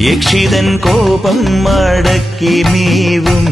യക്ഷിതൻ കോപം മടക്കി മീവും.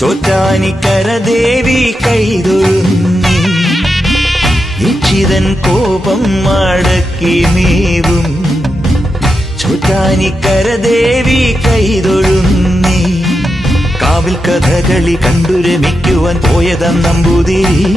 ചോറ്റാനിക്കരദേവി കൈതൊഴുന്നി. യക്ഷിതൻ കോപം മടക്കി മീവും. ചോറ്റാനിക്കരദേവി കൈതൊഴുന്നി. കാവിൽ കഥകളി കണ്ടു രമിക്കുവാൻ പോയതം നമ്പൂതിരി.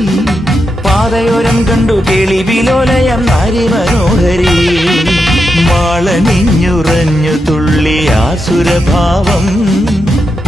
പാതയോരം കണ്ടു കേളി വിലോലയം നാരി മനോഹരി. മാളനിഞ്ഞുറഞ്ഞു തുള്ളി ആസുരഭാവം.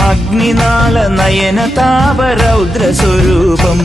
അഗ്നിനാള നയന താപരൗദ്രസ്വരൂപം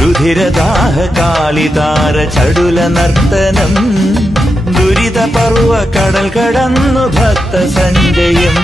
രുധിരദാഹ കാളിതാര ചടുല നർത്തനം ദുരിത പർവ കടൽ കടന്നു ഭക്ത സഞ്ജയം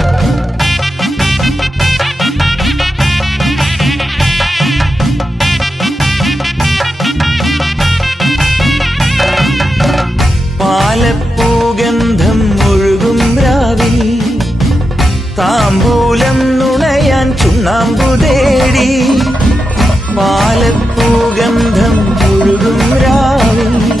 പാലപ്പൂഗന്ധം ഒഴുകും രാവിൽ.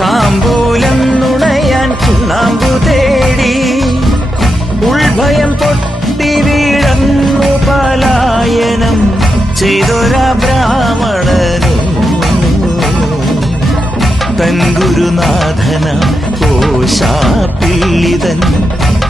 താമ്പൂലം നുണയാൻ ചുണ്ണാമ്പു തേടി. ഉൾഭയം പൊട്ടി വീഴന്നു പലായനം ചെയ്തൊരാ ബ്രാഹ്മണനു. തൻ ഗുരുനാഥന കോശാപ്പിള്ളിതൻ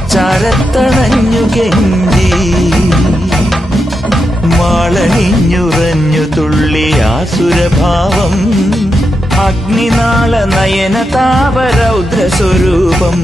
ചരത്തണഞ്ഞു കെഞ്ചി തുള്ളി ആസുരഭാവം അഗ്നിനാള നയന താപരൗദ്രസ്വരൂപം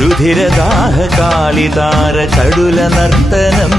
രുധിരദാഹ കാളിതാര ചടുല നർത്തനം.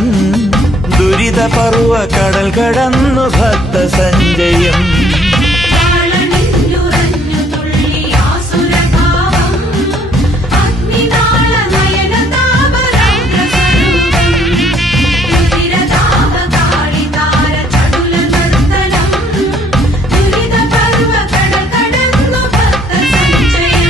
ദുരിത പർവ കടൽ കടന്നു ഭക്ത സഞ്ജയം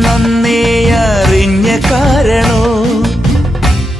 നന്നേ അറിഞ്ഞ കാരണോ?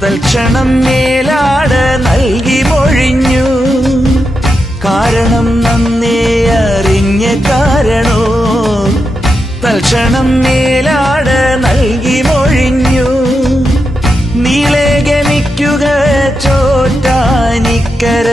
തൽക്ഷണം മേലാട് നൽകി മൊഴിഞ്ഞു. കാരണം നന്നേ അറിഞ്ഞ കാരണോ? തൽക്ഷണം മേലാട് നൽകി മൊഴിഞ്ഞു. നീളെ ഗമിക്കുക ചോറ്റാനിക്കര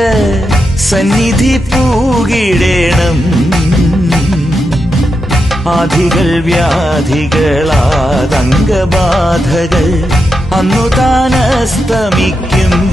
സന്നിധി പൂകിടേണം ആധികൾ വ്യാധികളാതങ്കബാധകൾ അന്നു താനസ്തമിക്കും.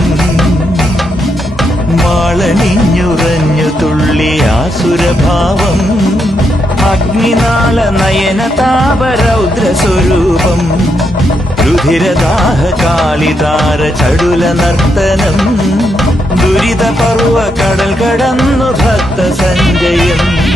മാളനിഞ്ഞുറഞ്ഞു തുള്ളി ആസുരഭാവം. അഗ്നിനാള നയന താപരൗദ്ര സ്വരൂപം രുധിരദാഹ കാളിതാര ചടുല നർത്തനം. ദുരിത പർവ കടൽ കടന്നു ഭക്ത സഞ്ജയം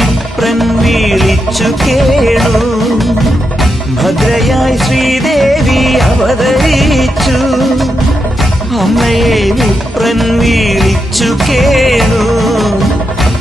വിപ്രൻ വിളിച്ചു കേളു. ഭദ്രയായി ശ്രീദേവി അവതരിച്ചു. അമ്മയെ വിപ്രൻ വിളിച്ചു കേളു.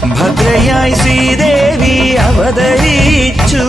ഭദ്രയായി ശ്രീദേവി അവ അവതരിച്ചു.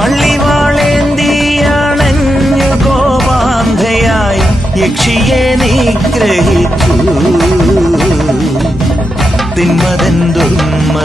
പള്ളിവാളേന്തിയാണഞ്ഞു കോപാന്ധയായി യക്ഷിയെ നിഗ്രഹിച്ചു.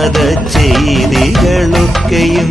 ദുർമത ചെയ്തികളൊക്കെയും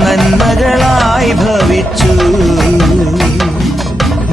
നന്മകളായി ഭവിച്ചു.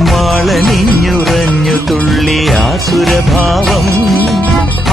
മാളനിഞ്ഞുറഞ്ഞു തുള്ളി ആസുരഭാവം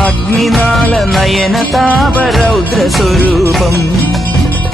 അഗ്നിനാള നയന താപരൗദ്രസ്വരൂപം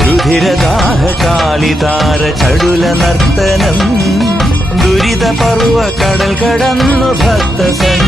രുധിരദാഹ കാളിതാര ചടുല നർത്തനം ദുരിത പർവ കടൽ കടന്നു ഭക്ത സഞ്ജയം